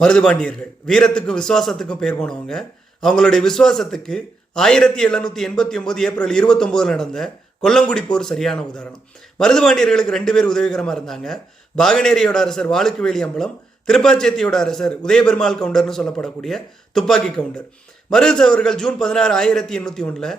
மருதுபாண்டியர்கள். வீரத்துக்கும் விசுவாசத்துக்கும் பேர் போனவங்க. அவங்களுடைய விசுவாசத்துக்கு ஆயிரத்தி எழுநூற்றி எண்பத்தி ஒம்பது ஏப்ரல் இருபத்தொம்போதில் நடந்த கொல்லங்குடி போர் சரியான உதாரணம். மருதுபாண்டியர்களுக்கு ரெண்டு பேர் உதவிகரமாக இருந்தாங்க. பாகனேரியோட அரசர் வாழுக்குவேலி அம்பலம் திருப்பாச்சேத்தியோட அரசர் உதயபெருமாள் கவுண்டர்னு சொல்லப்படக்கூடிய துப்பாக்கி கவுண்டர். மருது அவர்கள் ஜூன் பதினாறு ஆயிரத்தி எண்ணூற்றி ஒன்றில்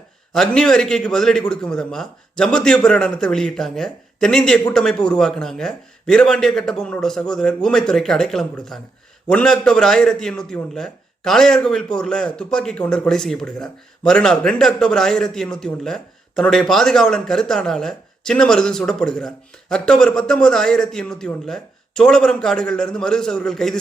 அக்னி அறிக்கைக்கு பதிலடி கொடுக்கும் விதமாக ஜம்புத்தீவு பிரகடனத்தை வெளியிட்டாங்க. தென்னிந்திய கூட்டமைப்பை உருவாக்குனாங்க. வீரபாண்டிய கட்டபொம்மனோட சகோதரர் ஊமைத்துறைக்கு அடைக்கலம் கொடுத்தாங்க. ஒன்று அக்டோபர் ஆயிரத்தி எண்ணூற்றி ஒன்றில் காளையார்கோவில் போரில் துப்பாக்கி கவுண்டர் கொலை செய்யப்படுகிறார். மறுநாள் ரெண்டு அக்டோபர் ஆயிரத்தி எண்ணூற்றி ஒன்றில் தன்னுடைய பாதுகாவலன் கருத்தானால சின்ன மருது சுடப்படுகிறார். அக்டோபர் பத்தொன்பது ஆயிரத்தி எண்ணூற்றி ஒன்றில் சோழபுரம் காடுகளிலிருந்து மருது சவர்கள் கைது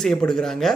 செய்யப்படுகிறாங்க.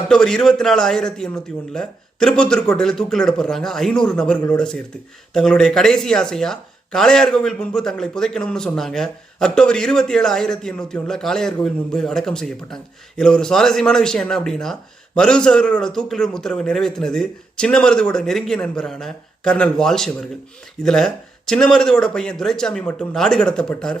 அக்டோபர் இருபத்தி நாலு ஆயிரத்தி எண்ணூற்றி ஒன்றில் திருப்பத்தூர் கோட்டையில் தூக்கிலிடப்படுறாங்க ஐநூறு நபர்களோட சேர்த்து. தங்களுடைய கடைசி ஆசையாக காளையார் கோவில் முன்பு தங்களை புதைக்கணும்னு சொன்னாங்க. அக்டோபர் இருபத்தி ஏழு ஆயிரத்தி எண்ணூற்றி ஒன்றில் காளையார் கோவில் முன்பு அடக்கம் செய்யப்பட்டாங்க. இதில் ஒரு சுவாரஸ்யமான விஷயம் என்ன அப்படின்னா மருது சகோதரர்களோட தூக்கிலிடும் உத்தரவை நிறைவேற்றினது சின்ன மருதுவோட நெருங்கிய நண்பரான கர்னல் வால்ஷ் அவர்கள். இதில் சின்ன மருதுவோட பையன் துரைசாமி மட்டும் நாடு கடத்தப்பட்டார்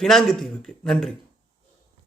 ஃபினாங்கு தீவுக்கு. நன்றி.